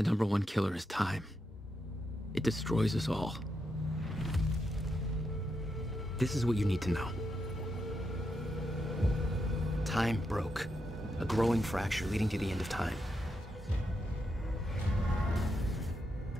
The number one killer is time. It destroys us all. This is what you need to know. Time broke. A growing fracture leading to the end of time.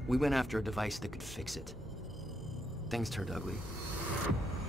We went after a device that could fix it. Things turned ugly.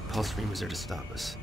Paul Serene was there to stop us.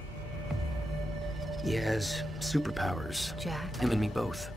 He has superpowers. Jack? Him and me both.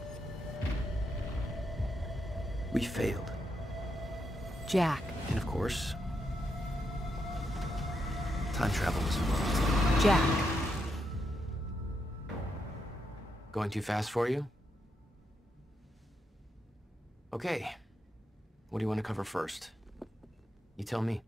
We failed. Jack. And of course, time travel was involved. Jack. Going too fast for you? Okay. What do you want to cover first? You tell me.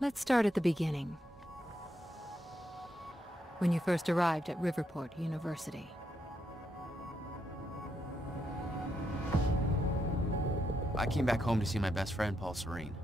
Let's start at the beginning. When you first arrived at Riverport University. I came back home to see my best friend, Paul Serene.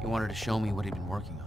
He wanted to show me what he'd been working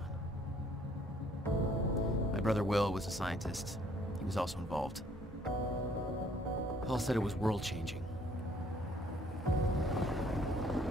on. My brother Will was a scientist. He was also involved. Paul said it was world-changing.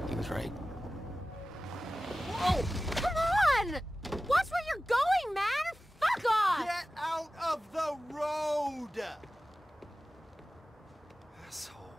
He was right. Whoa! Come on! Watch where you're going, man! Fuck off! Get out of the road! Asshole.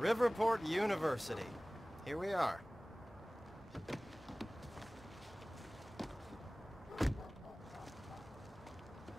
Riverport University. Here we are.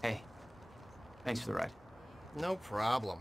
Hey, thanks for the ride. No problem.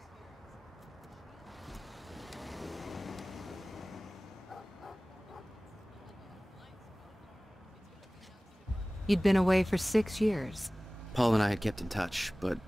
You'd been away for six years. Paul and I had kept in touch, but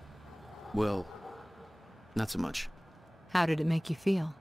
Will, not so much. How did it make you feel?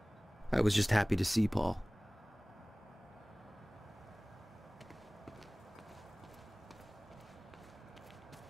I was just happy to see Paul.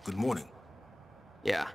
Good morning. Yeah.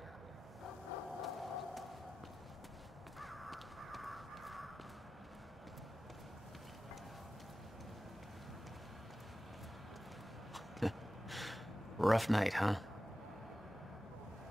Rough night, huh?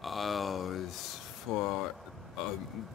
Oh, it's for, um,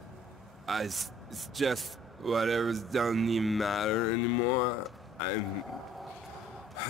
I, it's just whatever's doesn't even matter anymore. I'm,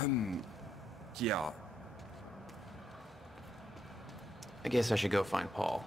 um, yeah. I guess I should go find Paul.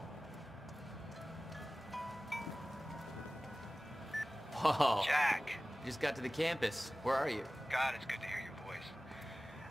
Whoa. Jack. You just got to the campus. Where are you? God, it's good to hear your voice.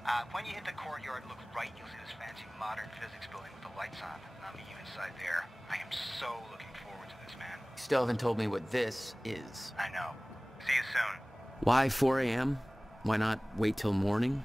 Uh, when you hit the courtyard, look right, you'll see this fancy modern physics building with the lights on. And I'll meet you inside there. I am so looking forward to this, man. You still haven't told me what this is. I know. See you soon. Why 4 a.m.? Why not wait till morning?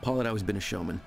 Paul had always been a showman.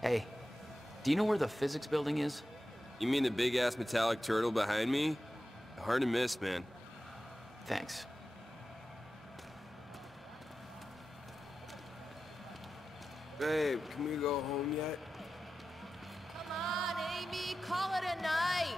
Hey, do you know where the physics building is? You mean the big-ass metallic turtle behind me? Hard to miss, man. Thanks. Babe, can we go home yet? Come on, Amy, call it a night.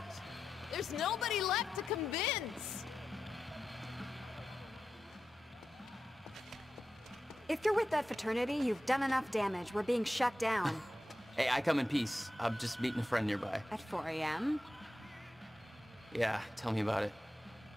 There's nobody left to convince. If you're with that fraternity, you've done enough damage. We're being shut down. Hey, I come in peace. I'm just meeting a friend nearby. At 4 a.m.? Yeah, tell me about it.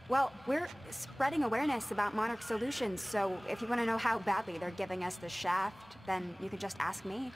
Well, we're spreading awareness about Monarch Solutions, so if you want to know how badly they're giving us the shaft, then you can just ask me.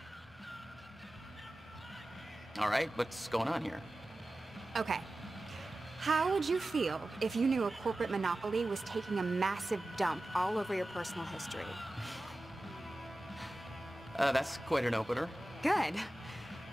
All right, what's going on here? Okay. How would you feel if you knew a corporate monopoly was taking a massive dump all over your personal history? Uh, that's quite an opener. Good.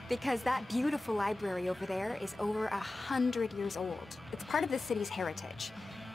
Because that beautiful library over there is over a hundred years old. It's part of the city's heritage.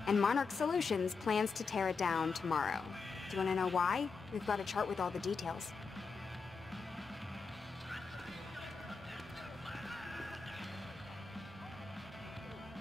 And Monarch Solutions plans to tear it down tomorrow. Do you want to know why? We've got a chart with all the details.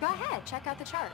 Go ahead, check out the chart.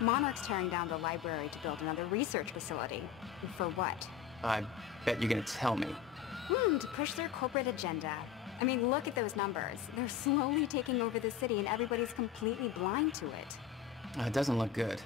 Monarch's tearing down the library to build another research facility. For what? I bet you're gonna tell me. Hmm, to push their corporate agenda. I mean, look at those numbers. They're slowly taking over the city and everybody's completely blind to it. Uh, it doesn't look good.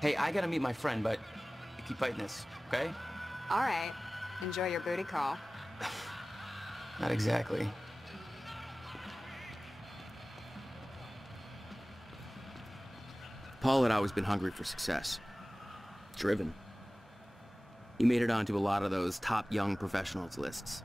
Hey, I gotta meet my friend, but you keep fighting this, okay? All right. Enjoy your booty call. Not exactly. Paul had always been hungry for success. Driven. He made it onto a lot of those top young professionals lists.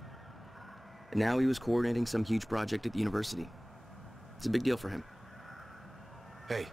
And now he was coordinating some huge project at the university. It's a big deal for him. Hey,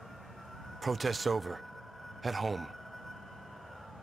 protest's over. Head home.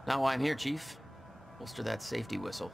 Not why I'm here, Chief. Holster that safety whistle.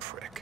Prick.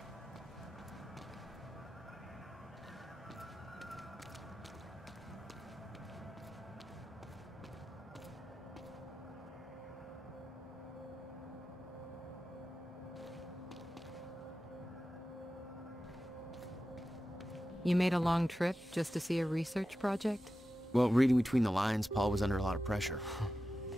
You made a long trip just to see a research project? Well, reading between the lines, Paul was under a lot of pressure.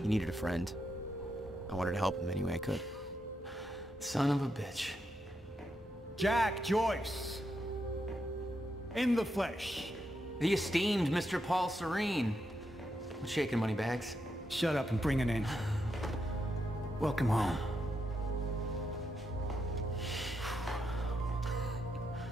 he needed a friend. I wanted to help him any way I could. Son of a bitch. Jack Joyce. In the flesh. The esteemed Mr. Paul Serene. What's shaking, money bags? Shut up and bring it in. Welcome home.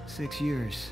Six years.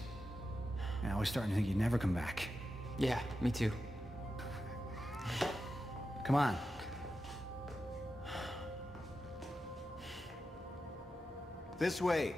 And I was starting to think you'd never come back. Yeah, me too. Come on. This way.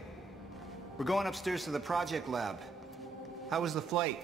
We're going upstairs to the project lab. How was the flight?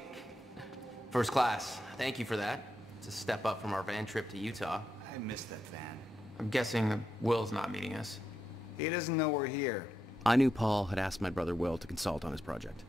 First class. Thank you for that. It's a step up from our van trip to Utah. I missed that van. I'm guessing Will's not meeting us. He doesn't know we're here. I knew Paul had asked my brother Will to consult on his project.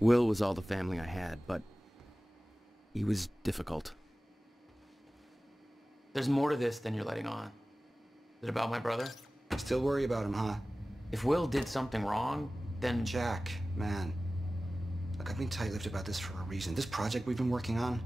Will was all the family I had, but he was difficult. There's more to this than you're letting on. Is it about my brother? Still worry about him, huh? If Will did something wrong, then... Jack, man. Look, I've been tight-lipped about this for a reason. This project we've been working on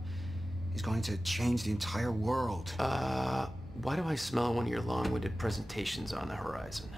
is going to change the entire world. Uh, why do I smell one of your long-winded presentations on the horizon?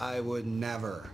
I would never.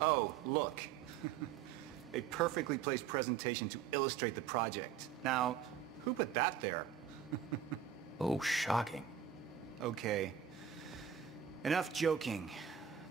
Oh, look. A perfectly placed presentation to illustrate the project. Now, who put that there? oh, shocking. Okay. Enough joking.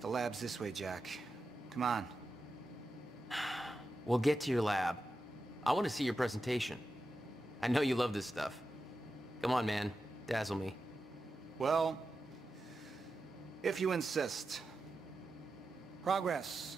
The lab's this way, Jack. Come on. We'll get to your lab. I want to see your presentation. I know you love this stuff. Come on, man. Dazzle me. Well, if you insist. Progress.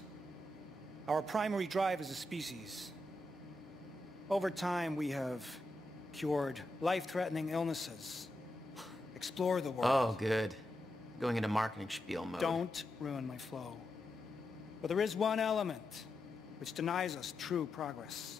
Our primary drive as a species. Over time, we have cured life-threatening illnesses. Explore the world. Oh, good. Going into marketing spiel mode. Don't ruin my flow. But there is one element which denies us true progress.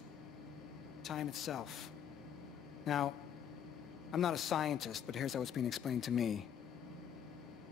Time itself. Now, I'm not a scientist, but here's how it's being explained to me.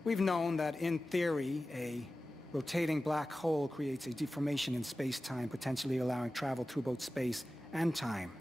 We've known that, in theory, a rotating black hole creates a deformation in space-time, potentially allowing travel through both space and time.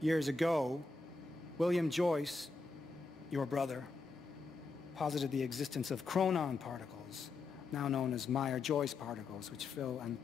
Years ago, William Joyce, your brother, posited the existence of chronon particles, now known as Meyer-Joyce particles, which fill an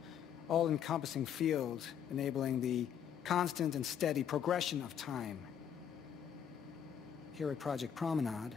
all-encompassing field, enabling the constant and steady progression of time. Here at Project Promenade,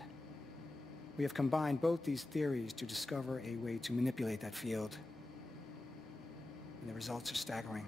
we have combined both these theories to discover a way to manipulate that field. And the results are staggering.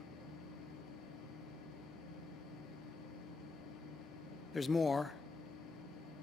There's more,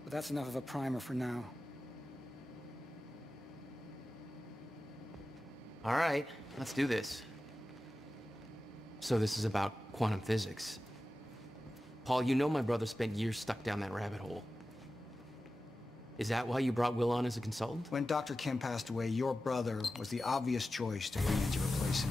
but that's enough of a primer for now. All right, let's do this. So this is about quantum physics. Paul, you know my brother spent years stuck down that rabbit hole. Is that why you brought Will on as a consultant? When Dr. Kim passed away, your brother was the obvious choice to bring in to replace him.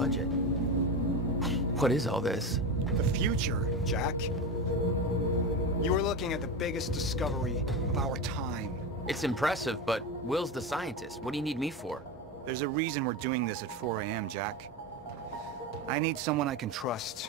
Budget. What is all this? The future, Jack. You are looking at the biggest discovery of our time. It's impressive, but Will's the scientist. What do you need me for? There's a reason we're doing this at 4 a.m., Jack. I need someone I can trust.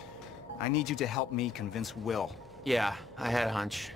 I need you to help me convince Will. Yeah, I had a hunch.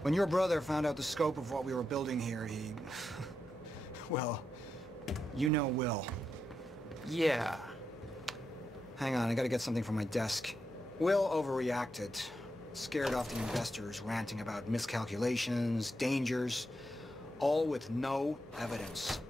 When your brother found out the scope of what we were building here, he... well, you know Will. Yeah. Hang on, I gotta get something from my desk. Will overreacted. Scared off the investors, ranting about miscalculations, dangers, all with no evidence.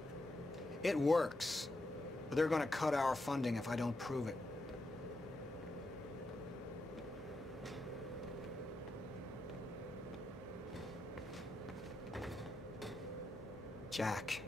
It works, but they're gonna cut our funding if I don't prove it. Jack,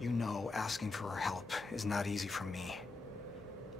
you know asking for her help is not easy for me.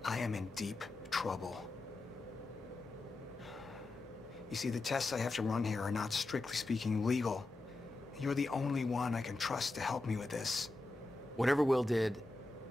I am in deep trouble. You see, the tests I have to run here are not strictly speaking legal. You're the only one I can trust to help me with this. Whatever Will did,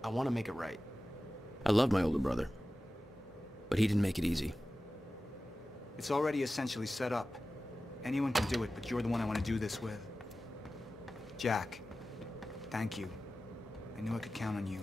I want to make it right. I love my older brother, but he didn't make it easy. It's already essentially set up. Anyone can do it, but you're the one I want to do this with. Jack, thank you. I knew I could count on you.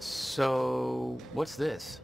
So, what's this?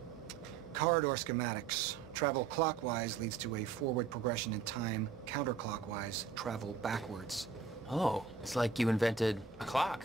Corridor schematics. Travel clockwise leads to a forward progression in time. Counterclockwise, travel backwards. Oh, it's like you invented a clock.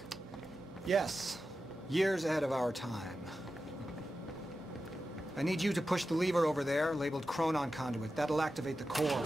Yes. Years ahead of our time. I need you to push the lever over there, labeled Chronon Conduit. That'll activate the core.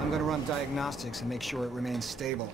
I'm gonna run diagnostics and make sure it remains stable.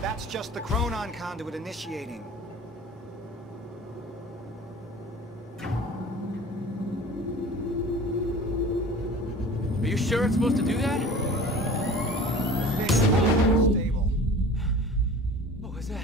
That's just the Chronon Conduit initiating. Are you sure it's supposed to do that? Stable. What was that?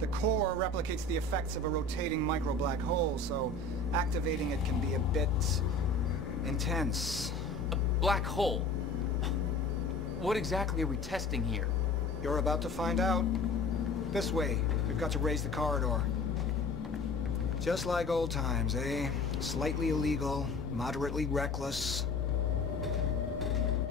The core replicates the effects of a rotating micro-black hole, so activating it can be a bit... intense. A black hole? What exactly are we testing here? You're about to find out. This way. We've got to raise the corridor. Just like old times, eh? Slightly illegal, moderately reckless.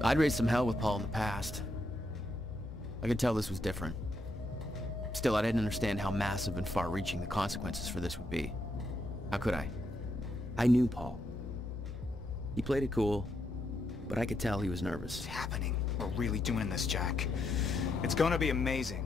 I'd raised some hell with Paul in the past. I could tell this was different. Still, I didn't understand how massive and far-reaching the consequences for this would be. How could I? I knew Paul. He played it cool, but I could tell he was nervous. It's happening. We're really doing this, Jack. It's gonna be amazing.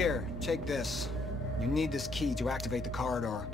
Here, take this. You need this key to activate the corridor.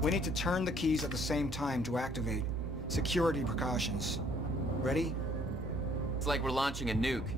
We need to turn the keys at the same time to activate. Security precautions. Ready? It's like we're launching a nuke.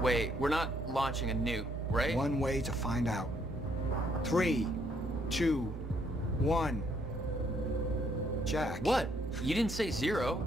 Wait, we're not launching a nuke, right? One way to find out. Three, two, one. Jack. What? You didn't say zero.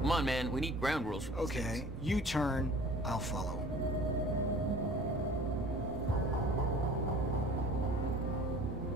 Come on, man. We need ground rules for Okay, you turn, I'll follow.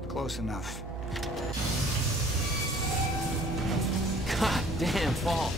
Close enough. God damn, Paul.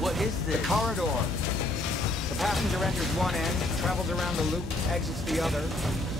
What is this? The this? corridor. The passenger enters one end, travels around the loop, exits the other,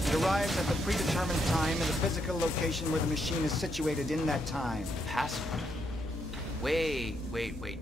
and arrives at the predetermined time in the physical location where the machine is situated in that time. Password. Wait, wait, wait.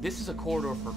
This is a corridor for...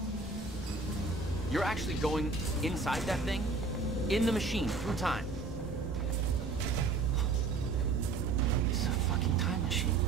You're actually going inside that thing? In the machine, through time. It's a fucking time machine.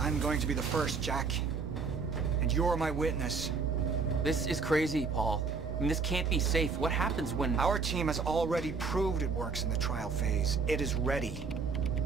I'm going to be the first, Jack. And you're my witness. This is crazy, Paul. I mean, this can't be safe. What happens when... Our team has already proved it works in the trial phase. It is ready.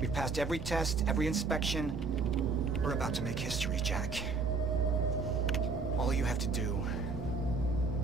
We've passed every test, every inspection. We're about to make history, Jack. All you have to do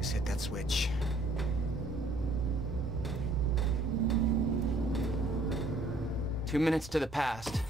is hit that switch. Two minutes to the past.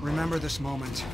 Remember this moment.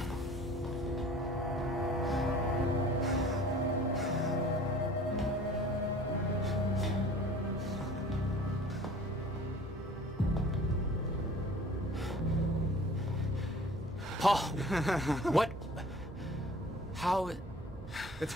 Paul! what? How... It's...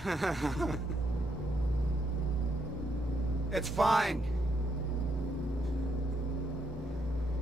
it's fine.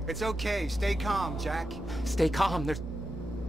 It's okay. Stay calm, Jack. Stay calm. There's...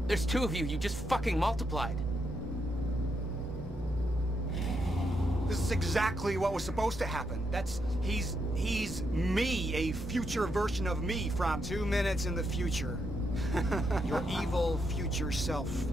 There's two of you. You just fucking multiplied. This is exactly what was supposed to happen. That's... He's... He's me, a future version of me from two minutes in the future. Your evil future self.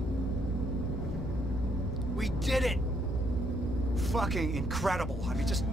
We did it! Fucking incredible. I mean, just...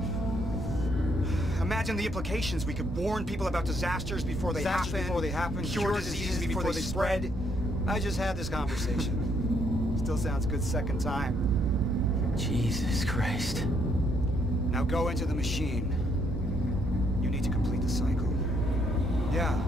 Imagine the implications. We could warn people about disasters before they Disasters happen. before they happen, Cure diseases before, they spread. I just had this conversation. Still sounds good second time. Jesus Christ. Now go into the machine. You need to complete the cycle. Yeah.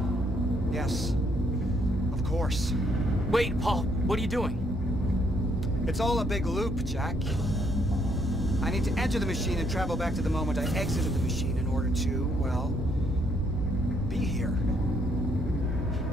Yes. Course. Wait, Paul, what are you doing? It's all a big loop, Jack. I need to enter the machine and travel back to the moment I exited the machine in order to, well, be here.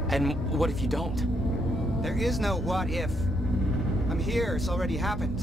And what if you don't? There is no what if. I'm here, it's already happened.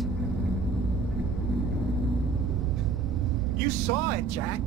You saw it, Jack.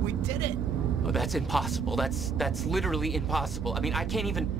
We did it. Oh, that's impossible. That's that's literally impossible. I mean, I can't even...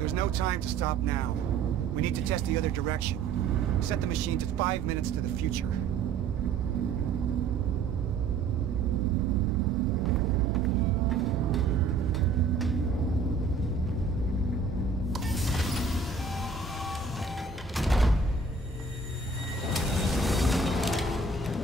There's no time to stop now. We need to test the other direction. Set the machine to five minutes to the future.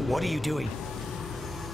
What are you doing?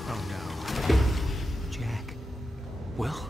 Oh no. Jack. Will?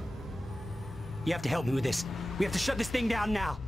You have to help me with this. We have to shut this thing down now.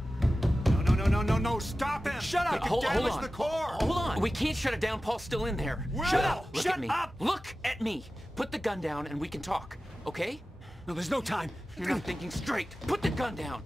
No, no, no, no, no, no, stop him! Shut up! Wait, hold, hold damage on. the core! Hold on. We can't shut it down. Paul's still in there. Shut up! Look Shut at me. up! Look at me. Put the gun down and we can talk. Okay? No, there's no time. You're not thinking straight. Put the gun down.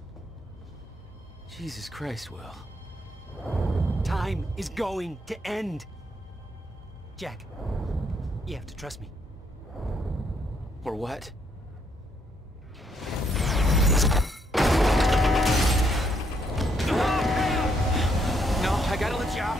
Jesus Christ, Will. Time is going to end. Jack, you have to trust me. Or what? No, I gotta let you out.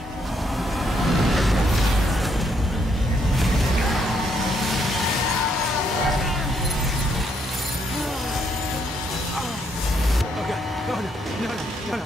No, no, no, no,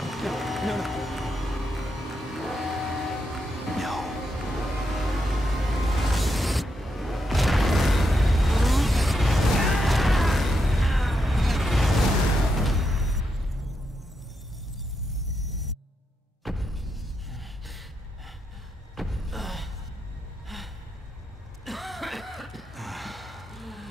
no, no. No.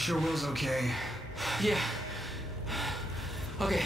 Make sure Will's okay. Yeah. Okay.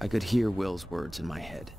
I could hear Will's words in my head.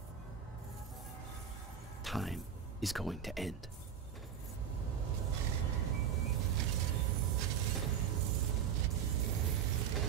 Time is going to end.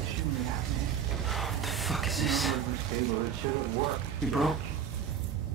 Shouldn't be. What the fuck is this? Stable. It should have worked. We broke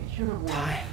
It should have worked. time.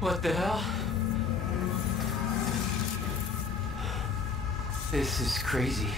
What the hell? This is crazy.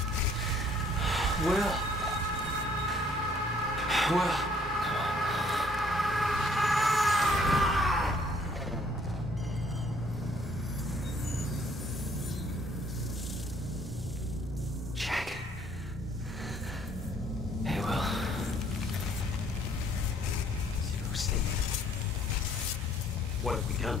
What have we done?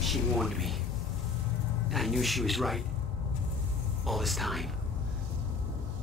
She warned me. I knew she was right. All this time.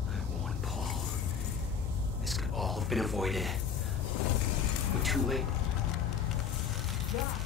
I warned Paul. This could all have been avoided. We're too late. Help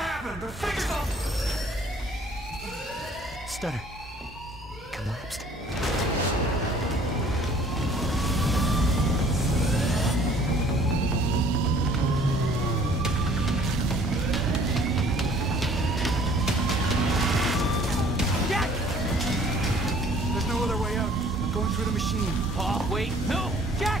wait. No! Jack!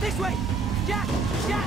This way! Jack! Jack!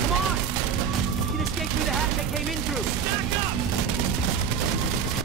Come on! Can escape through the hatch they came in through! Stack up!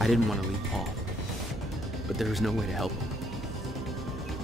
I didn't want to leave Paul, but there was no way to help him.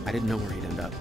I didn't know where he'd end up.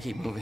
Keep moving.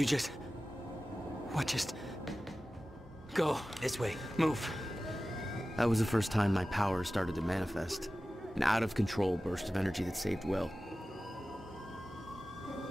You just... What just... Go. This way. Move. That was the first time my power started to manifest. An out-of-control burst of energy that saved Will.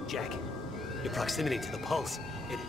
Jack, your proximity to the pulse, it...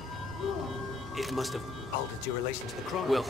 It must have altered your relation to the chrono. Will.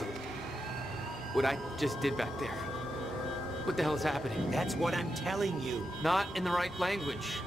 What I just did back there. What the hell is happening? That's what I'm telling you. Not in the right language.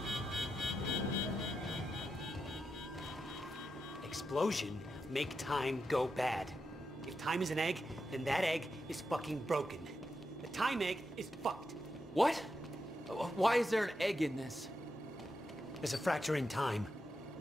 Explosion make time go bad. If time is an egg, then that egg is fucking broken. The time egg is fucked. What? Why is there an egg in this? There's a fracture in time.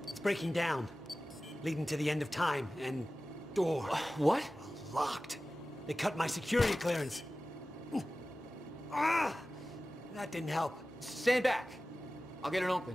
It's breaking down, leading to the end of time, and door. What? Locked. They cut my security clearance. Ah! That didn't help. Stand back. I'll get it open.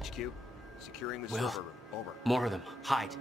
HQ, securing the Will. server. Over. More of them. Hide.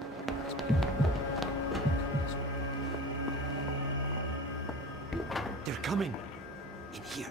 They're coming. In here.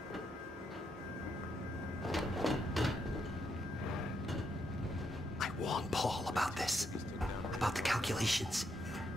I warned Paul about this. About the calculations.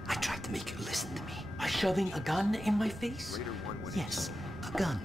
I tried to make you listen to me. By shoving a gun in my face? Yes, a gun.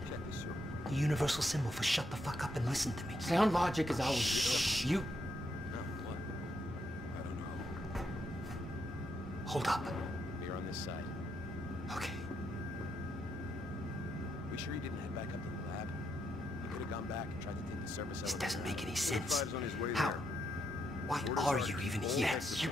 The universal symbol for shut the fuck up and listen to me. Sound logic is always you.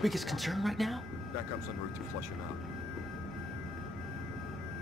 Biggest concern right now? Backup's en route to flush him out.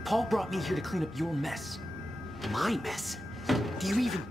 Paul brought me here to clean up your mess. My mess? Do you even...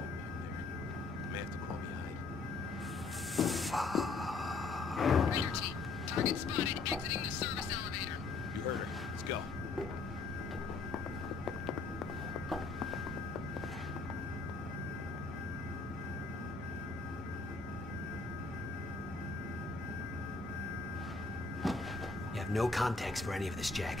have no context for any of this, Jack.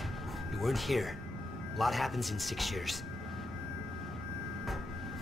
You weren't here. A lot happens in six years.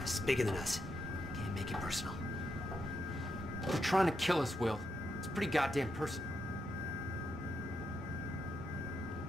It's bigger than us. Can't make it personal. They're trying to kill us, Will. It's pretty goddamn personal.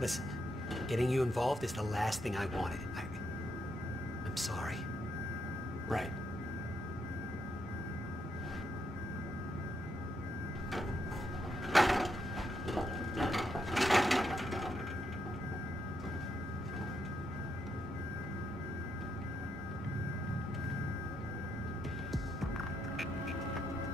Listen, getting you involved is the last thing I wanted. I...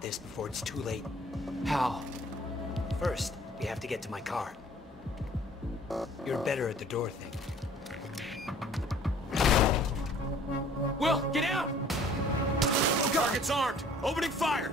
this before it's too late. How? First, we have to get to my car. You're better at the door thing. Will, get out! Oh, Target's armed! Opening fire!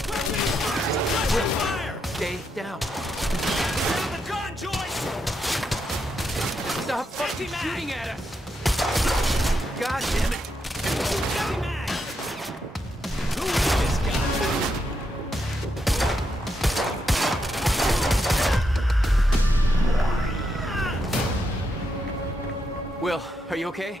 Okay?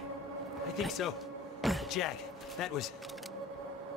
I think so. Jack, that was...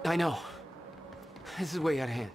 I know. This is way out of hand.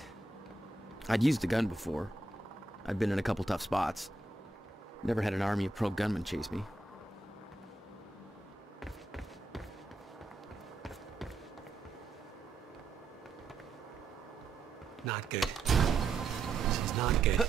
I'd used a gun before. I'd been in a couple tough spots. Never had an army of pro gunmen chase me. Not good. This is not good.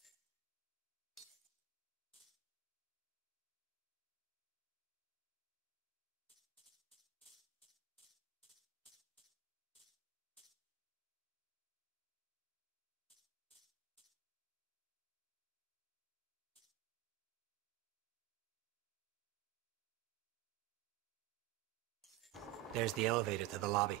There's the elevator to the lobby.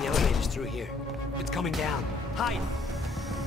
The elevator's through here. It's coming down. Hide!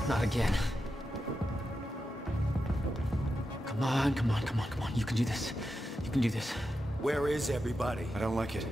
Not again. Come on, come on, come on, come on. You can do this. You can do this. Where is everybody? I don't like it.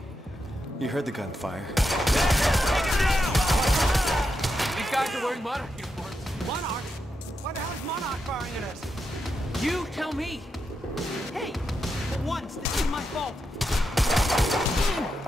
You heard the gunfire. These guys are wearing Monarch uniforms. Monarch? Why the hell is Monarch firing at us? You tell me! Hey! For once, this is my fault! Hmm.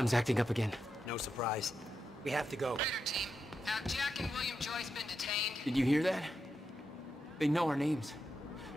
Time's acting up again. No surprise. We have to go. Raider team, have Jack and William Joyce been detained? Did you hear that? They know our names.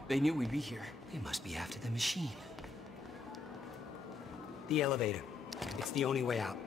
They knew we'd be here. They must be after the machine. The elevator. It's the only way out.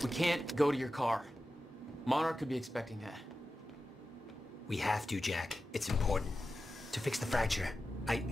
We can't go to your car. Monarch could be expecting that. We have to, Jack. It's important. To fix the fracture. I...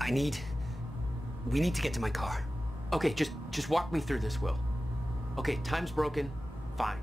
I need... We need to get to my car. Okay, just just walk me through this, Will. Okay, time's broken. Fine.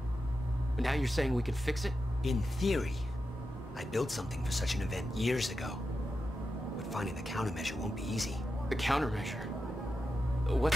But now you're saying we can fix it? In theory. I built something for such an event years ago. But finding the countermeasure won't be easy. The countermeasure? What?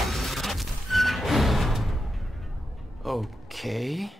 Okay.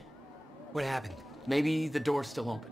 What happened? Maybe the door's still open.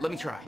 Let me try.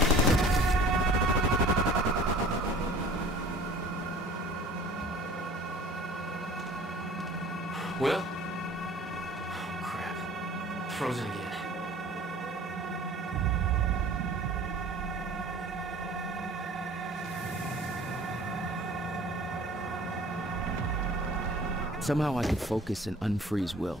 Somehow I could focus and unfreeze Will.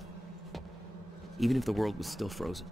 Even if the world was still frozen.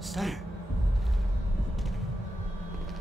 Stunner.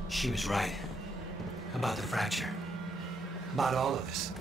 She was right. About the fracture. About all of us.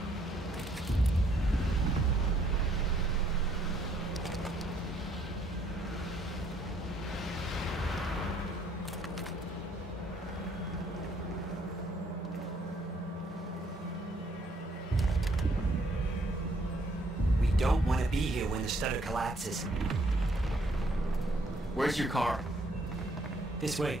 This way.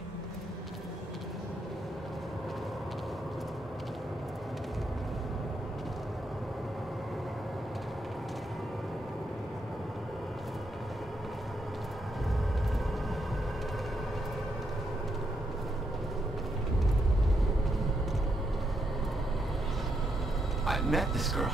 I met this girl.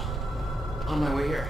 On my way here.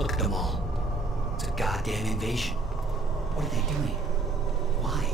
Look at them all. It's a goddamn invasion. What are they doing? Why?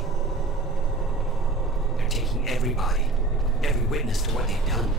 They're taking everybody, every witness to what they've done.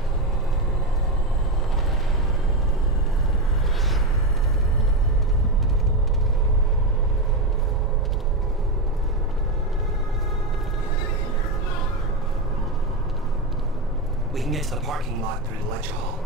We can get to the parking lot through the lecture hall.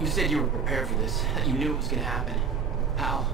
You said you were prepared for this. that You knew it was gonna happen. How?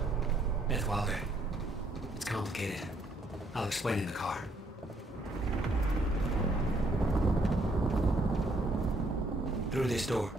Beth Wilder. It's complicated. I'll explain in the car. Through this door.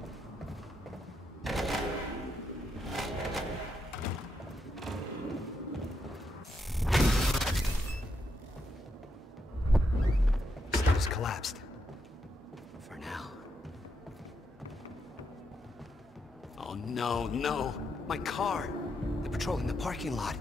Collapsed. For now. Oh no, no. My car. They're patrolling the parking lot.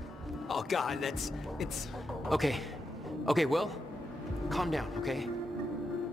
Oh god, that's... it's... Okay. Okay, Will. Calm down, okay?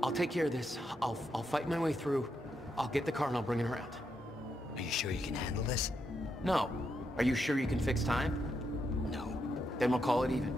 I'll take care of this. I'll, I'll fight my way through. I'll get the car and I'll bring it around. Are you sure you can handle this? No. Are you sure you can fix time? No. Then we'll call it even.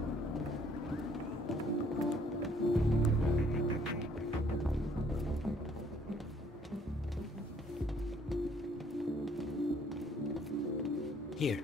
Here.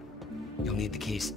You'll need the keys.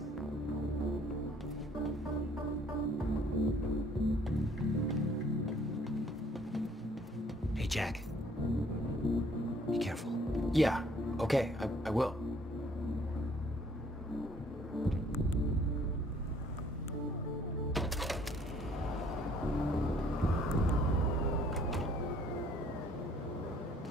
Yeah. Okay, I, I will.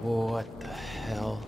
What the hell?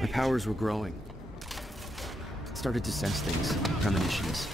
My powers were growing. Started to sense things, premonitions,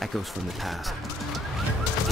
echoes from the past.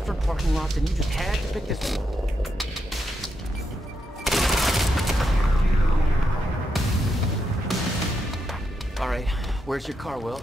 Different parking lots, and you just had to pick this one. All right, Where's your car, Will?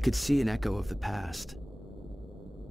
Could see an echo of the past.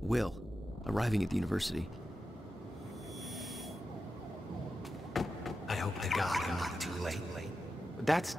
Will, arriving at the university. I hope to God I'm not too late. That's...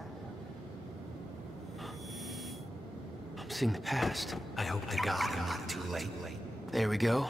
I'm seeing the past. I hope to God I'm not too late. There we go.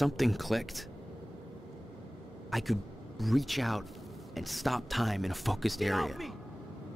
Something clicked. I could reach out and stop time in a focused area. Help me.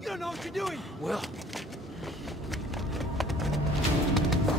You don't know what you're doing! Will.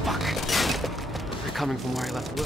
Fuck. They're coming from where I left Will.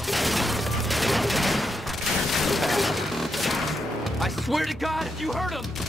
I swear to God, if you hurt him!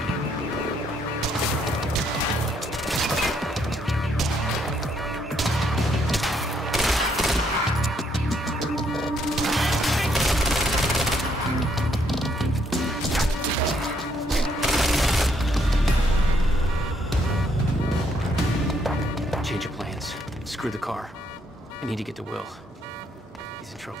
He's in trouble.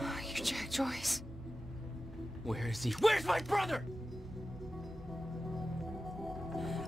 Oh, you Jack Joyce. Where is he? Where's my brother?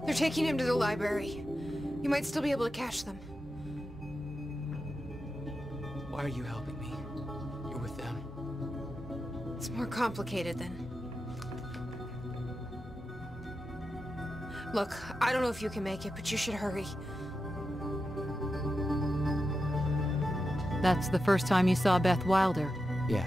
They're taking him to the library. You might still be able to catch them. Why are you helping me? You're with them. It's more complicated than... Look, I don't know if you can make it, but you should hurry. That's the first time you saw Beth Wilder. Yeah,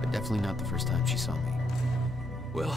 but definitely not the first time she saw me. Will.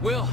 Will!